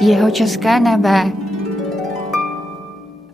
Jeho české nebe.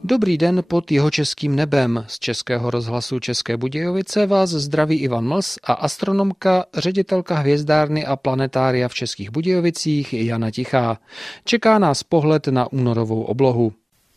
Dobrý den pod jeho českým nebem. Z Českého rozhlasu České Budějovice vás zdraví Ivan Mls a astronomka, ředitelka hvězdárny a planetária v Českých Budějovicích Jana Tichá. Čeká nás pohled na únorovou oblohu.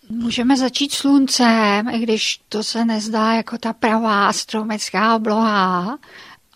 Můžeme začít sluncem, i když to se nezdá jako ta pravá astronomická obloha,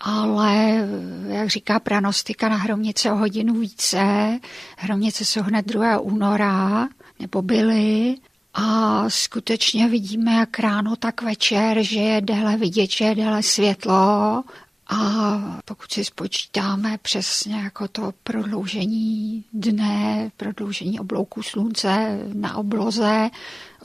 ale jak říká pranostika na Hromnice o hodinu více, Hromnice jsou hned 2. února, nebo byly, a skutečně vidíme jak ráno, tak večer, že je déle vidět, že je déle světlo a pokud si spočítáme přesně jako to prodloužení dne, prodloužení oblouku slunce na obloze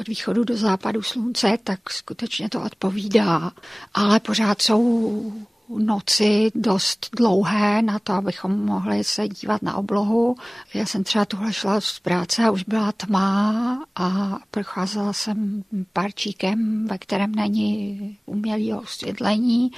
od východu do západu slunce, tak skutečně to odpovídá. Ale pořád jsou noci dost dlouhé na to, abychom mohli se dívat na oblohu. Já jsem třeba tuhle šla z práce a už byla tma a procházela jsem parčíkem, ve kterém není umělý osvětlení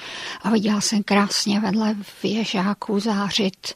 a viděla jsem krásně vedle věžáků zářit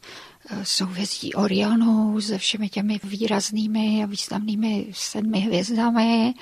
eh, souvězdí Orionu se všemi těmi výraznými a významnými sedmi hvězdami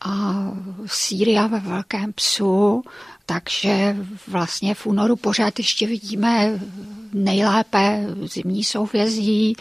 a Sýria ve Velkém psu, takže vlastně v únoru pořád ještě vidíme nejlépe zimní souvězdí,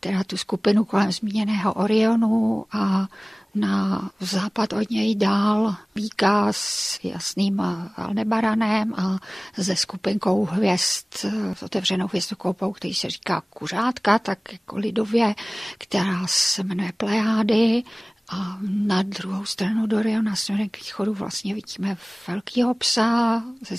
teda tu skupinu kolem zmíněného Orionu a na západ od něj dál Víka s jasným Aldebaranem a se skupinkou hvězd s otevřenou hvězdokoupou, který se říká Kuřátka, tak jako lidově, která se jmenuje Plejády a na druhou stranu Doriona směrem k východu vlastně vidíme velkýho psa ze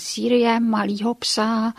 Sýrie, malýho psa,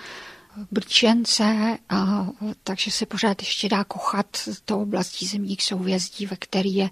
brčence, a, takže se pořád ještě dá kochat to oblastí zemních souvězdí, ve který je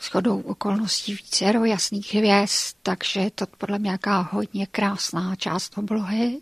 shodou okolností vícero jasných hvězd, takže to podle mě nějaká hodně krásná část oblohy.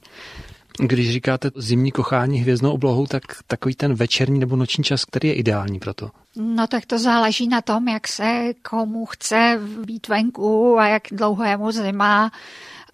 Když říkáte zimní kochání hvězdnou oblohou, tak takový ten večerní nebo noční čas, který je ideální pro to? No tak to záleží na tom, jak se komu chce být venku a jak dlouho je mu zima,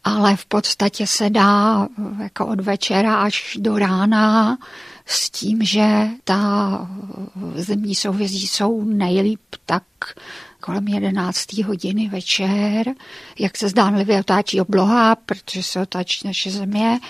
ale v podstatě se dá jako od večera až do rána s tím, že ta zimní souvězdí jsou nejlíp tak kolem 11. hodiny večer, jak se zdánlivě otáčí obloha, protože se otáčí naše země,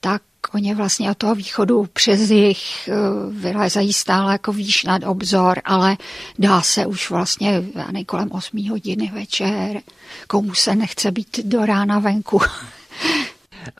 tak oni vlastně od toho východu přes jich eh, vylezají stále jako výš nad obzor, ale dá se už vlastně kolem 8 hodiny večer. Komu se nechce být do rána venku.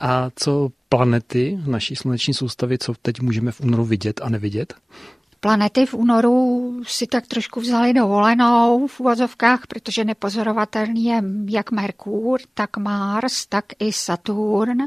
A co planety v naší sluneční soustavě, co teď můžeme v únoru vidět a nevidět? Planety v únoru si tak trošku vzali dovolenou v úvozovkách, protože nepozorovatelný je jak Merkur, tak Mars, tak i Saturn.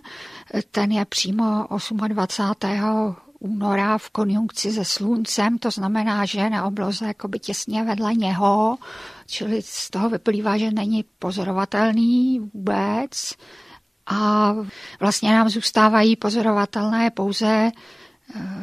Ten je přímo 28 února v konjunkci se sluncem, to znamená, že na obloze jakoby těsně vedle něho, čili z toho vyplývá, že není pozorovatelný vůbec. A vlastně nám zůstávají pozorovatelné pouze eh,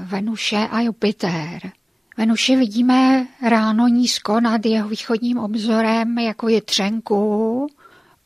Venuše a Jupiter. Venuši vidíme ráno nízko nad jeho východním obzorem jako je třenku,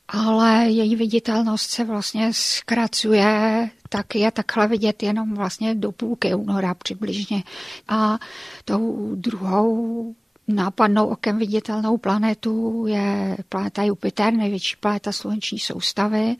ale její viditelnost se vlastně zkracuje, tak je takhle vidět jenom vlastně do půlky února přibližně. A tou druhou nápadnou okem viditelnou planetu je planeta Jupiter, největší planeta sluneční soustavy,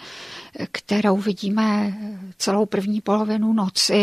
kterou vidíme celou první polovinu noci,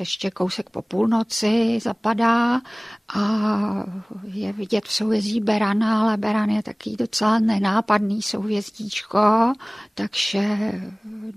ještě kousek po půlnoci zapadá a je vidět v souvězdí Berana, ale Beran je taky docela nenápadný souvězdíčko, takže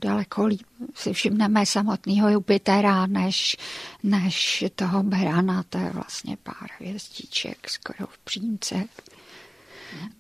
daleko líp si všimneme samotného Jupitera než, než toho Berana, to je vlastně pár hvězdiček skoro v přímce.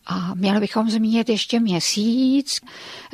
A měli bychom zmínit ještě měsíc,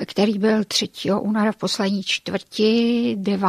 který byl 3. února v poslední čtvrti, 9.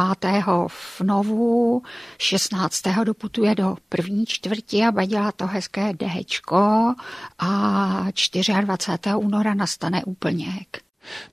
v Novu, 16. doputuje do první čtvrti a dělá to hezké dehečko a 24. února nastane úplněk.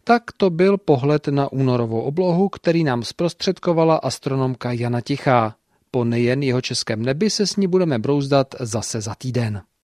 Tak to byl pohled na únorovou oblohu, který nám zprostředkovala astronomka Jana Tichá. Po nejen jeho českém nebi se s ní budeme brouzdat zase za týden.